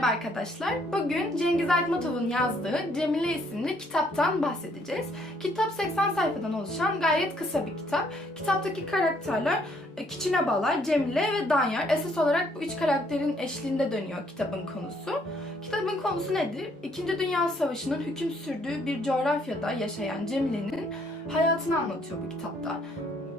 Merhaba arkadaşlar. Bugün Cengiz Aytmatov'un yazdığı Cemile isimli kitaptan bahsedeceğiz. Kitap 80 sayfadan oluşan gayet kısa bir kitap. Kitaptaki karakterler e, Kiçine Bala, Cemile ve Danyar. Esas olarak bu üç karakterin eşliğinde dönüyor kitabın konusu. Kitabın konusu nedir? İkinci Dünya Savaşı'nın hüküm sürdüğü bir coğrafyada yaşayan Cemile'nin hayatını anlatıyor bu kitapta.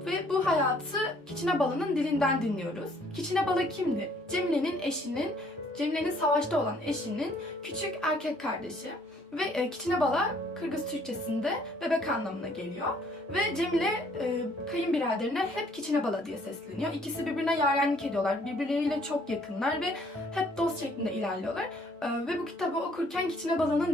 Ve bu hayatı Kiçine Bala'nın dilinden dinliyoruz. Kiçine Bala kimdi? Cemile'nin eşinin, Cemile'nin savaşta olan eşinin küçük erkek kardeşi. Ve e, Kiçine Bala Kırgız Türkçesinde bebek anlamına geliyor. Ve Cemile e, kayınbiraderine hep Kiçine Bala diye sesleniyor. İkisi birbirine yarenlik ediyorlar. Birbirleriyle çok yakınlar ve hep dost şeklinde ilerliyorlar. E, ve bu kitabı okurken Kiçine Bala'nın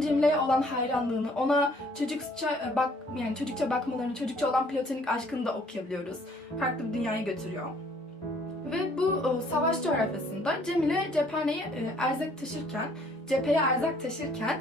Cemile'ye olan hayranlığını, ona çocukça e, bak yani çocukça bakmalarını, çocukça olan platonik aşkını da okuyabiliyoruz. Farklı bir dünyaya götürüyor. Ve bu e, savaş coğrafyasında Cemile cephaneye e, erzak taşırken, cepheye erzak taşırken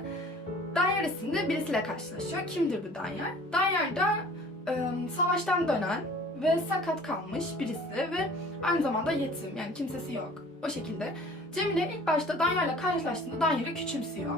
Danyar isimli birisiyle karşılaşıyor. Kimdir bu Danyar? Danyar da e, savaştan dönen ve sakat kalmış birisi ve aynı zamanda yetim yani kimsesi yok. O şekilde. Cemile ilk başta Danyar'la karşılaştığında Danyar'ı küçümsüyor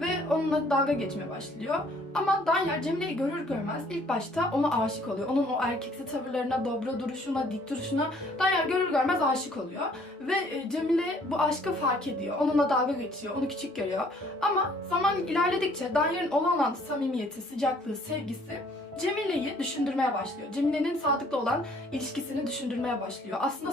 ve onunla dalga geçmeye başlıyor. Ama Danyar Cemile'yi görür görmez ilk başta ona aşık oluyor. Onun o erkeksi tavırlarına, dobra duruşuna, dik duruşuna Danyar görür görmez aşık oluyor. Ve e, Cemile bu aşkı fark ediyor. Onunla dalga geçiyor, onu küçük görüyor. Ama zaman ilerledikçe Danyar'ın ona olan samimiyeti, sıcaklığı, sevgisi Cemile'yi düşündürmeye başlıyor. Cemile'nin Sadık'la olan ilişkisini düşündürmeye başlıyor. Aslında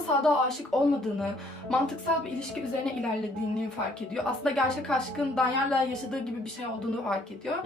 Sadık'a aşık olmadığını, mantıksal bir ilişki üzerine ilerlediğini fark ediyor. Aslında gerçek aşkın Danyar'la yaşadığı gibi bir şey olduğunu fark ediyor.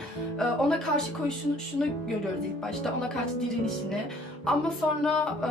Ee, Ona karşı koyuşunu şunu görüyoruz ilk başta. Ona karşı direnişini. Ama sonra e,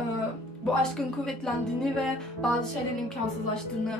bu aşkın kuvvetlendiğini ve bazı şeylerin imkansızlaştığını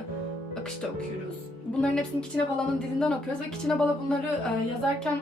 akışta okuyoruz. Bunların hepsini Kiçine Bala'nın dilinden okuyoruz ve Kiçine Bala bunları e, yazarken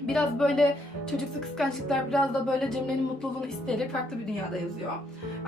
biraz böyle çocuksu kıskançlıklar, biraz da böyle Cemile'nin mutluluğunu isteyerek farklı bir dünyada yazıyor.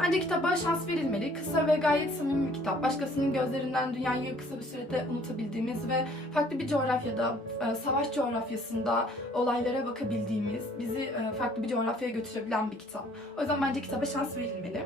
Bence kitaba şans verilmeli. Kısa ve gayet samimi bir kitap. Başkasının gözlerinden dünyayı kısa bir sürede unutabildiğimiz ve farklı bir coğrafyada, e, savaş coğrafyasında olaylara bakabildiğimiz, bizi e, farklı bir coğrafyaya götürebilen bir kitap. O yüzden bence kitaba şans verilmeli.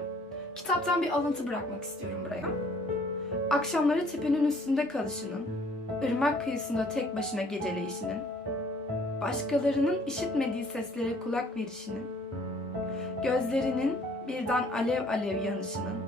Kitaptan bir alıntı bırakmak istiyorum buraya. Akşamları tepenin üstünde kalışının, ırmak kıyısında tek başına geceleyişinin, başkalarının işitmediği seslere kulak verişinin, gözlerinin birden alev alev yanışının,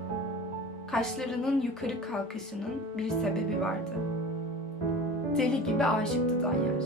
kaşlarının yukarı kalkışının bir sebebi vardı. Deli gibi aşıktı Danyar.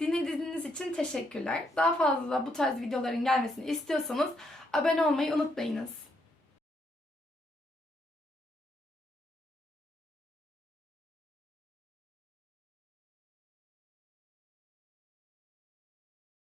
Dinlediğiniz için teşekkürler. Daha fazla bu tarz videoların gelmesini istiyorsanız abone olmayı unutmayınız.